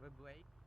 Web Wake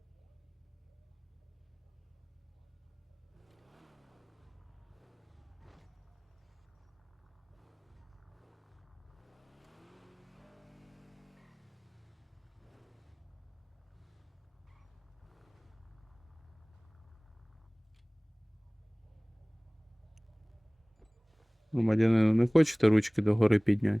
Громадянину, не хочете ручки догори підняти?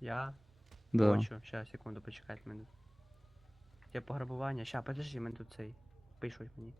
Я Да. хочу. Ща, секунду, почекайте мене. Є пограбування. Ща, подожди, мене тут цей. Пишуть мені.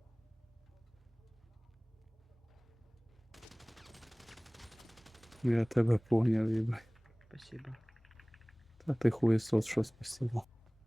Я тебе поняв, їбай. Спасибо. Та ти хуєсос, що спасибо.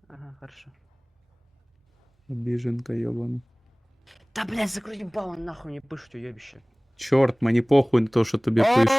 Ага, хорошо. Обіженка йобана. Та блядь, закрой ебало, нахуй мені пишуть уєбіще. Чорт, мені похуй на то, що тобі пишуть.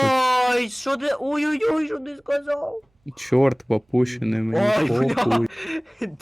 Ой, що ти? Ой-ой-ой, що ти сказав? Чорт попущений, мені Ой, бля. похуй.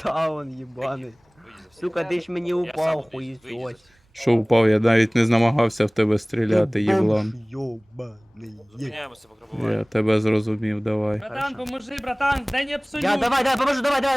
Даун єбаний. Сука, ти ж мені упав, хуєсось. Що впав, я навіть не намагався в тебе стріляти, єблан. Йобаний. Зупиняємося пограбування. Я тебе зрозумів, давай. Братан, поможи, братан, дай не псую. Я, давай, давай, поможу, давай, давай.